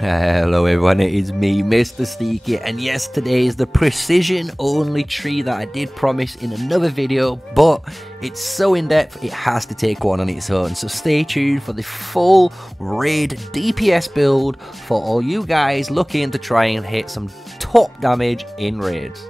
Hello everyone, it is me, Mr. Sneaky, and yes, today is the precision only tree that I did promise in another video, but it's so in-depth, it has to take one on its own, so stay tuned for the full raid DPS build for all you guys looking to try and hit some top damage in raids.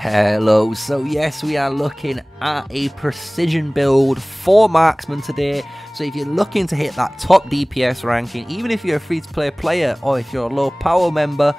Hello, so yes, we are looking at a precision build for marksman today. So if you're looking to hit that top DPS ranking, even if you're a free-to-play player or if you're a low power member,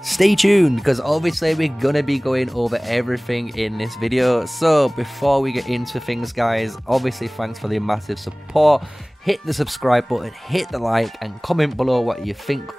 stay tuned because obviously we're gonna be going over everything in this video. So before we get into things guys obviously thanks for the massive support. Hit the subscribe button hit the like and comment below what you think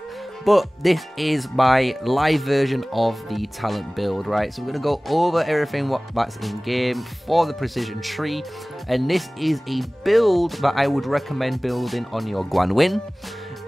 but this is my live version of the talent build, right? So we're going to go over everything what that's in game for the precision tree. And this is a build that I would recommend building on your Guanuin.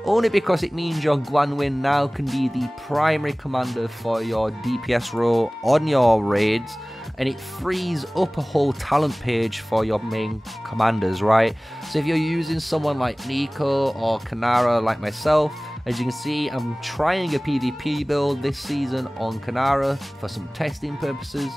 Only because it means your Guanuin now can be the primary commander for your DPS role on your raids and it frees up a whole talent page for your main commanders, right? So if you're using someone like Nico or Kinnara like myself, as you can see, I'm trying a PvP build this season on Kinnara for some testing purposes.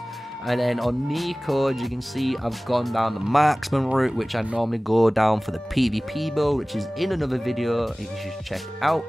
And then on Nico, as you can see, I've gone down the marksman route, which I normally go down for the PvP build, which is in another video you should check out.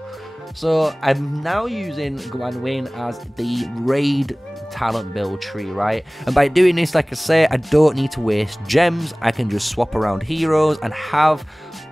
So I'm now using Guanuin as the raid talent build tree, right? And by doing this, like I say, I don't need to waste gems. I can just swap around heroes and have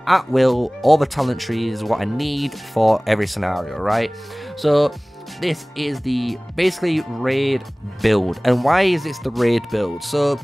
at will all the talent trees what I need for every scenario, right? So this is the basically raid build. And why is this the raid build? So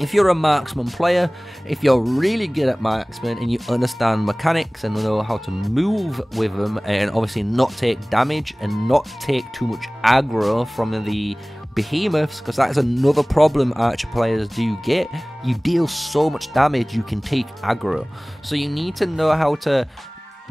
if you're a marksman player, if you're really good at marksman and you understand mechanics and know how to move with them and obviously not take damage and not take too much aggro from the behemoths because that is another problem archer players do get you deal so much damage you can take aggro so you need to know how to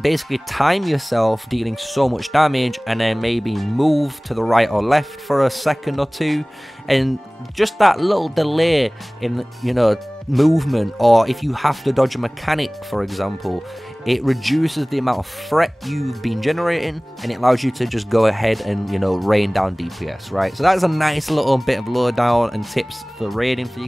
basically time yourself dealing so much damage and then maybe move to the right or left for a second or two. And just that little delay in you know movement or if you have to dodge a mechanic for example it reduces the amount of threat you've been generating and it allows you to just go ahead and you know rain down dps right? So that's a nice little bit of lowdown and tips for raiding for you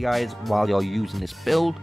guys while you're using this build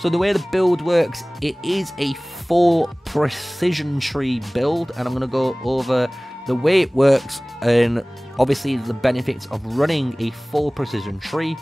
so the way the build works it is a full precision tree build and i'm going to go over the way it works and obviously the benefits of running a full precision tree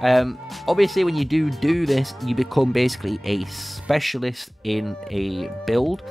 um, obviously, when you do do this, you become basically a specialist in a build.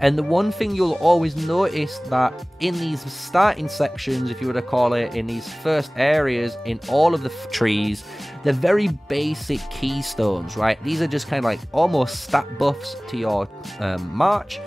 And the one thing you'll always notice that in these starting sections, if you were to call it, in these first areas, in all of the trees, they're very basic keystones, right? These are just kind of like almost stat buffs to your um, march.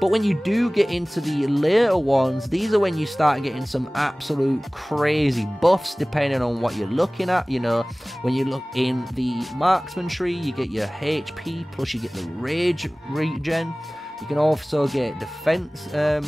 But when you do get into the later ones, these are when you start getting some absolute crazy buffs depending on what you're looking at. You know, when you look in the marksman tree, you get your HP plus you get the rage regen. You can also get defense um,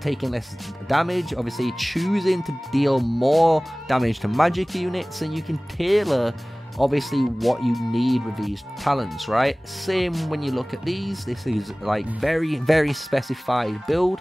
taking less damage, obviously choosing to deal more damage to magic units, and you can tailor obviously what you need with these talents, right? Same when you look at these, this is like very, very specified build.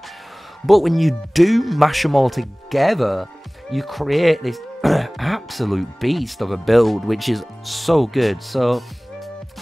But when you do mash them all together, you create this absolute beast of a build, which is so good. So,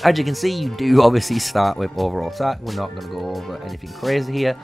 as you can see, you do obviously start with overall attack. We're not going to go over anything crazy here.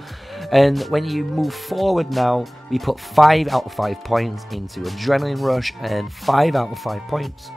And when you move forward now, we put 5 out of 5 points into Adrenaline Rush and 5 out of 5 points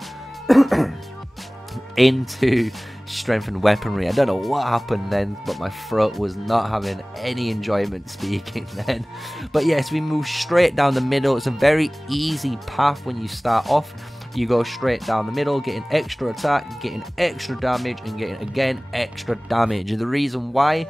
into Strength and weaponry. I don't know what happened then, but my throat was not having any enjoyment speaking then. But yes, we move straight down the middle. It's a very easy path when you start off. You go straight down the middle, getting extra attack, getting extra damage, and getting again extra damage. And the reason why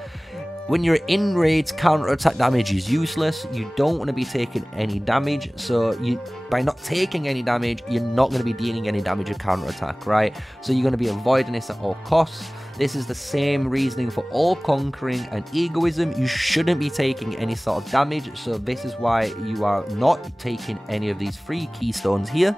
when you're in raids, counter-attack damage is useless. You don't want to be taking any damage. So you, by not taking any damage, you're not going to be dealing any damage with counter-attack, right? So you're going to be avoiding this at all costs. This is the same reasoning for all conquering and egoism. You shouldn't be taking any sort of damage. So this is why you are not taking any of these free keystones here.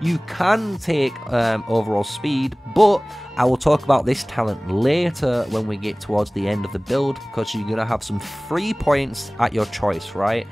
You can take um, overall speed, but I will talk about this talent later when we get towards the end of the build because you're going to have some free points at your choice, right?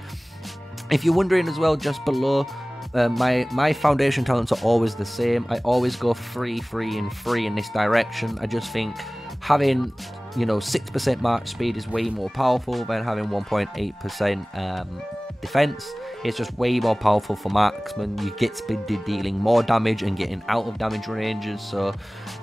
If you're wondering as well, just below, uh, my my foundation talents are always the same. I always go free, free, and free in this direction. I just think having you know 6% march speed is way more powerful than having 1.8% um, defense. It's just way more powerful for marksman. You get be dealing more damage and getting out of damage ranges. So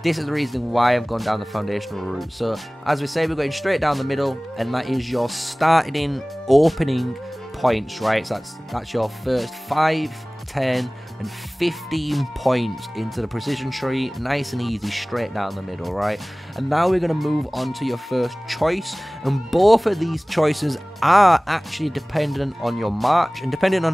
this is the reason why I've gone down the foundational route. So as we say, we're going straight down the middle, and that is your starting opening points, right? So that's that's your first five 10 and 15 points into the precision tree. Nice and easy, straight down the middle, right? And now we're going to move on to your first choice. And both of these choices are actually dependent on your march and depending on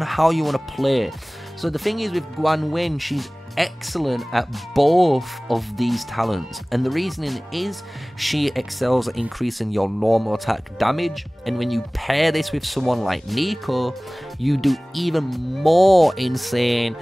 how you want to play. So the thing is with Guanuin, she's excellent at both of these talents. And the reasoning is she excels at increasing your normal attack damage. And when you pair this with someone like Nico, you do even more insane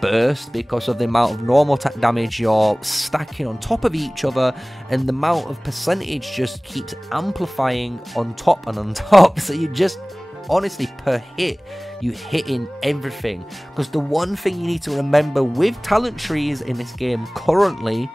burst because of the amount of normal attack damage you're stacking on top of each other. And the amount of percentage just keeps amplifying on top and on top. So you just honestly per hit you hitting everything. Because the one thing you need to remember with talent trees in this game currently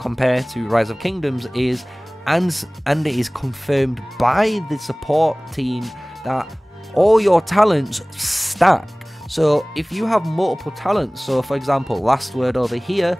compared to rise of kingdoms is and and it is confirmed by the support team that all your talents stack. So if you have multiple talents so for example last word over here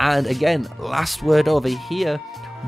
and again last word over here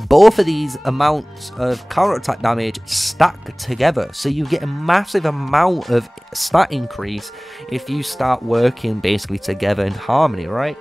both of these amounts of counter-attack damage stack together. So you get a massive amount of stat increase if you start working basically together in harmony right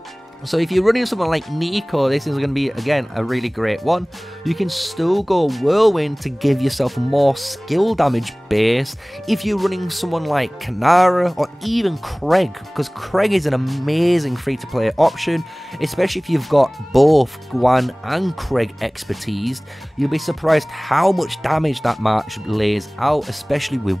so if you're running someone like Nico, this is going to be, again, a really great one. You can still go Whirlwind to give yourself more skill damage base if you're running someone like Kinnara or even Craig, because Craig is an amazing free-to-play option, especially if you've got both Guan and Craig expertise. You'll be surprised how much damage that match lays out, especially with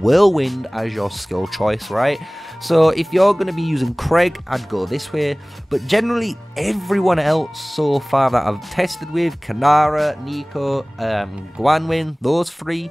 Whirlwind as your skill choice, right? So if you're going to be using Craig, I'd go this way. But generally, everyone else so far that I've tested with, Kinnara, Nico, um, Guanuin, those three,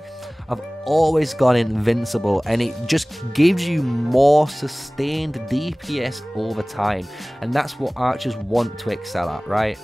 I've always gone invincible and it just gives you more sustained DPS over time. And that's what archers want to excel at, right?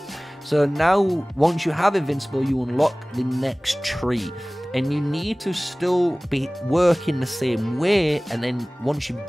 So now, once you have Invincible, you unlock the next tree. And you need to still be working the same way. And then once you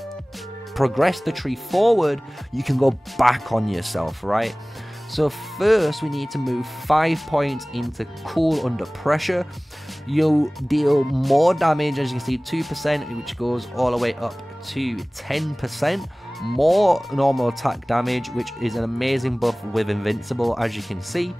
progress the tree forward, you can go back on yourself, right? So first we need to move 5 points into cool under pressure. You'll deal more damage as you can see 2% which goes all the way up to 10%. More normal attack damage which is an amazing buff with invincible as you can see.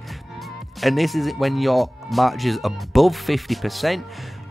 And this is when your march is above 50%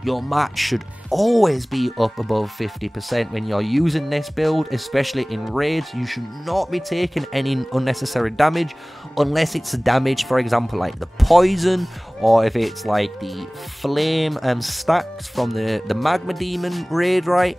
your match should always be up above 50% when you're using this build, especially in raids. You should not be taking any unnecessary damage unless it's damage, for example, like the poison or if it's like the flame and stacks from the, the magma demon raid, right?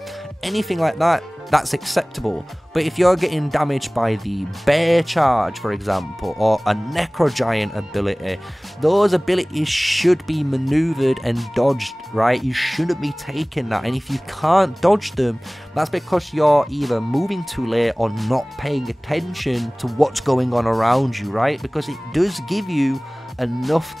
Anything like that, that's acceptable. But if you're getting damaged by the bear charge, for example, or a necro giant ability, those abilities should be maneuvered and dodged, right? You shouldn't be taking that. And if you can't dodge them, that's because you're either moving too late or not paying attention to what's going on around you, right? Because it does give you enough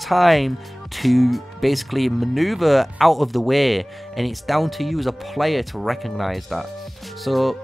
time to basically maneuver out of the way and it's down to you as a player to recognize that. So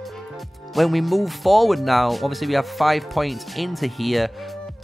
when we move forward now obviously we have five points into here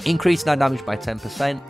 increasing our damage by 10%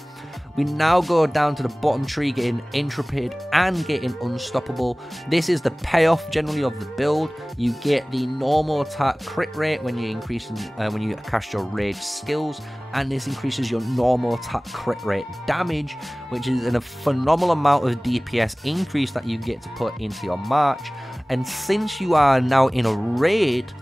we now go down to the bottom tree getting Intrepid and getting Unstoppable. This is the payoff generally of the build. You get the normal attack crit rate when you increase uh, when you cast your rage skills and this increases your normal attack crit rate damage which is a phenomenal amount of DPS increase that you get to put into your march and since you are now in a raid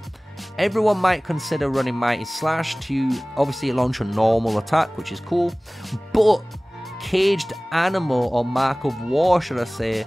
Everyone might consider running Mighty Slash to obviously launch a normal attack, which is cool, but caged animal or mark of war, should I say,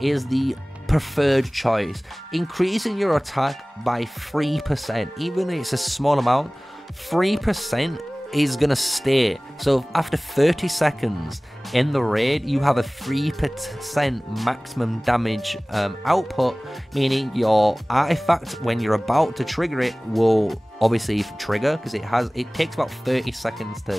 is the preferred choice. Increasing your attack by 3%, even if it's a small amount, 3% is going to stay. So after 30 seconds in the raid, you have a 3% maximum damage um, output, meaning your artifact, when you're about to trigger it, will obviously trigger because it has it takes about 30 seconds to,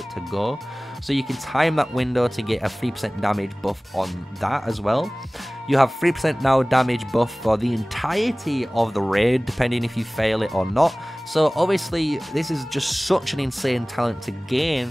to go. So you can time that window to get a 3% damage buff on that as well. You have 3% now damage buff for the entirety of the raid depending if you fail it or not. So obviously this is just such an insane talent to gain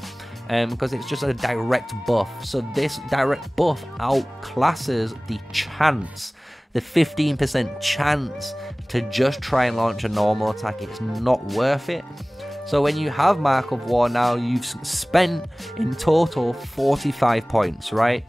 um, because it's just a direct buff. So this direct buff outclasses the chance the 15% chance to just try and launch a normal attack. It's not worth it. So when you have Mark of War now, you've spent in total 45 points, right?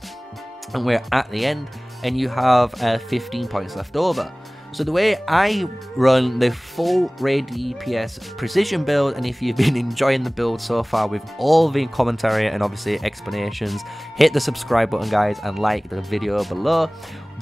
And we're at the end, and you have uh, 15 points left over. So the way I run the full raid DPS precision build, and if you've been enjoying the build so far with all the commentary and obviously explanations, hit the subscribe button guys and like the video below.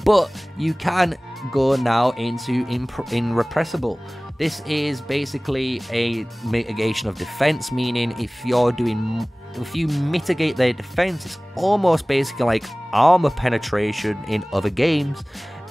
But you can go now into irrepressible. This is basically a mitigation of defense, meaning if you're doing if you mitigate their defense, it's almost basically like armor penetration in other games.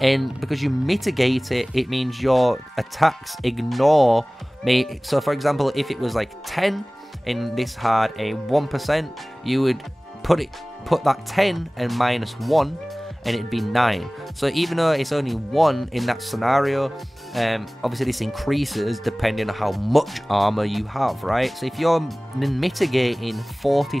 And because you mitigate it, it means your attacks ignore me. So, for example, if it was like 10 and this had a 1%, you would put it put that 10 and minus 1 and it'd be 9. So even though it's only 1 in that scenario, um, obviously this increases depending on how much armor you have, right? So if you're mitigating 40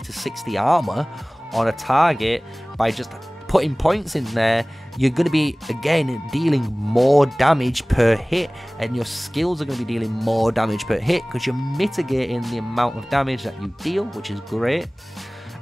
to 60 armor on a target by just putting points in there, you're going to be, again, dealing more damage per hit, and your skills are going to be dealing more damage per hit because you're mitigating the amount of damage that you deal, which is great.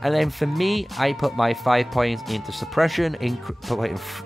And then for me, I put my 5 points into suppression,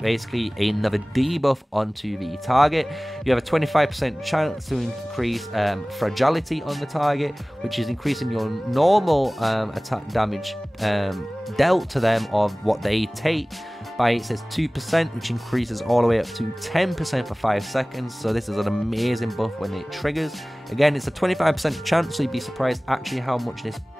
basically another debuff onto the target. You have a 25% chance to increase um, fragility on the target, which is increasing your normal um, attack damage um, dealt to them of what they take. By it says 2% which increases all the way up to 10% for 5 seconds. So this is an amazing buff when it triggers. Again it's a 25% chance so you'd be surprised actually how much this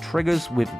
triggers with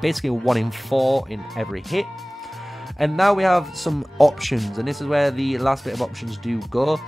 basically a 1 in 4 in every hit. And now we have some options and this is where the last bit of options do go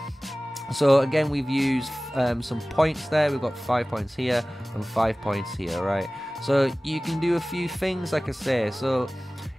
so again we've used um, some points there. We've got five points here and five points here right? So you can do a few things like I say. So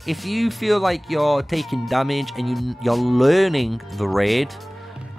if you feel like you're taking damage and you, you're learning the raid,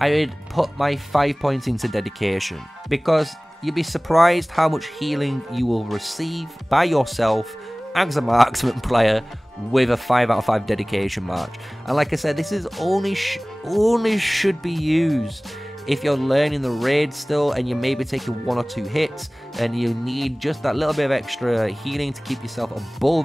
I would put my 5 points into dedication because you'd be surprised how much healing you will receive by yourself as a marksman player with a 5 out of 5 dedication march. And like I said, this is only sh only should be used if you're learning the raid still and you're maybe taking one or two hits and you need just that little bit of extra healing to keep yourself above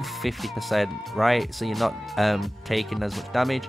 50%, right? So you're not um, taking as much damage.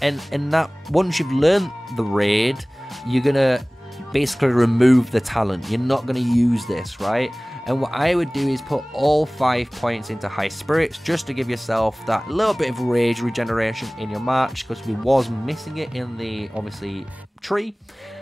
And and that once you've learned the raid, you're gonna basically remove the talent. You're not gonna use this, right? And what I would do is put all five points into high spirits just to give yourself that little bit of rage regeneration in your march because we was missing it in the obviously tree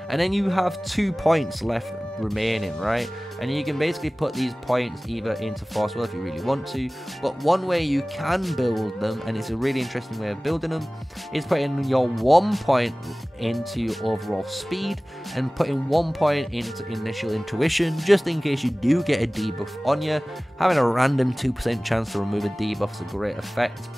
and then you have two points left remaining right? And you can basically put these points either into force will if you really want to but one way you can build them and it's a really interesting way of building them is putting your one point into overall speed and putting one point into initial intuition just in case you do get a debuff on you having a random 2% chance to remove a debuff is a great effect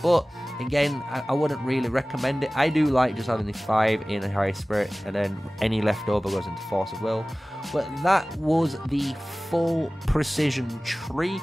but again I, I wouldn't really recommend it. I do like just having the 5 in a high spirit and then any left over goes into force of will but that was the full precision tree.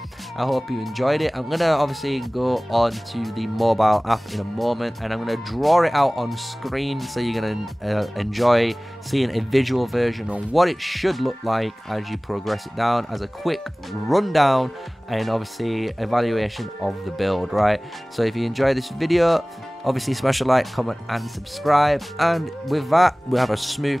I hope you enjoyed it. I'm going to obviously go on to the mobile app in a moment and I'm going to draw it out on screen so you're going to uh, enjoy seeing a visual version on what it should look like as you progress it down as a quick rundown and obviously evaluation of the build, right? So if you enjoyed this video, Obviously, smash a like, comment, and subscribe. And with that, we'll have a smooth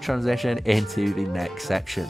transition into the next section.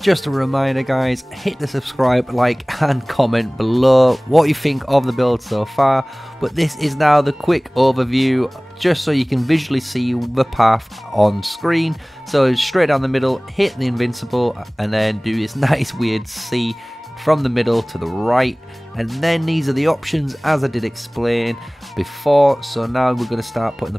just a reminder guys, hit the subscribe, like and comment below what you think of the build so far. But this is now the quick overview just so you can visually see the path on screen. So straight down the middle, hit the invincible and then do this nice weird C from the middle to the right. And then these are the options as I did explain before. So now we're going to start putting the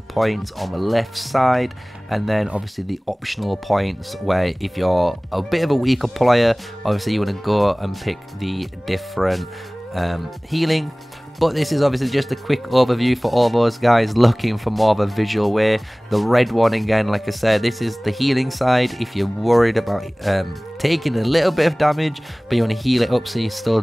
points on the left side. And then obviously the optional points where if you're a bit of a weaker player obviously you want to go and pick the different um, healing but this is obviously just a quick overview for all those guys looking for more of a visual way. The red one again, like I said, this is the healing side. If you're worried about um, taking a little bit of damage, but you want to heal it up so you're still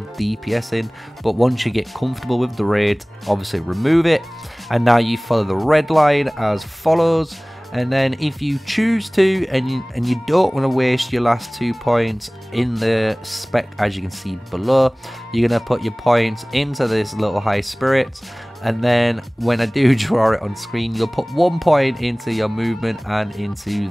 DPSing. But once you get comfortable with the raid, obviously remove it. And now you follow the red line as follows and then if you choose to and you, and you don't want to waste your last two points in the spec as you can see below you're going to put your points into this little high spirit. And then when I do draw it on screen you'll put one point into your movement and into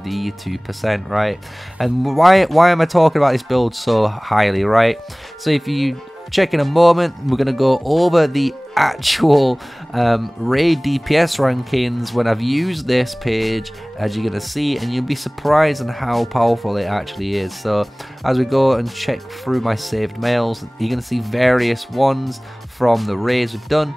the 2% right? And why why am I talking about this build so highly right? So if you check in a moment we're going to go over the actual um, raid DPS rankings when I've used this page as you're going to see and you'll be surprised on how powerful it actually is. So as we go and check through my saved mails you're going to see various ones from the raids we've done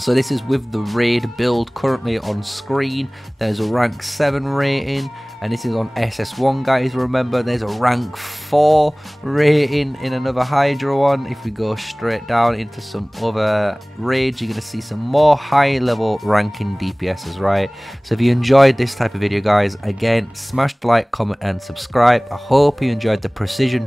so this is with the raid build currently on screen. There's a rank 7 rating and this is on SS1 guys remember. There's a rank 4 rating in another Hydra one. If we go straight down into some other raids you're going to see some more high level ranking DPSs right? So if you enjoyed this type of video guys again smash the like comment and subscribe. I hope you enjoyed the precision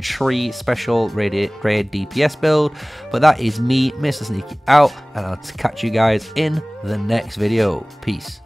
tree special raid, raid DPS build. But that is me Mr. Sneaky out and I'll catch you guys in the next video. Peace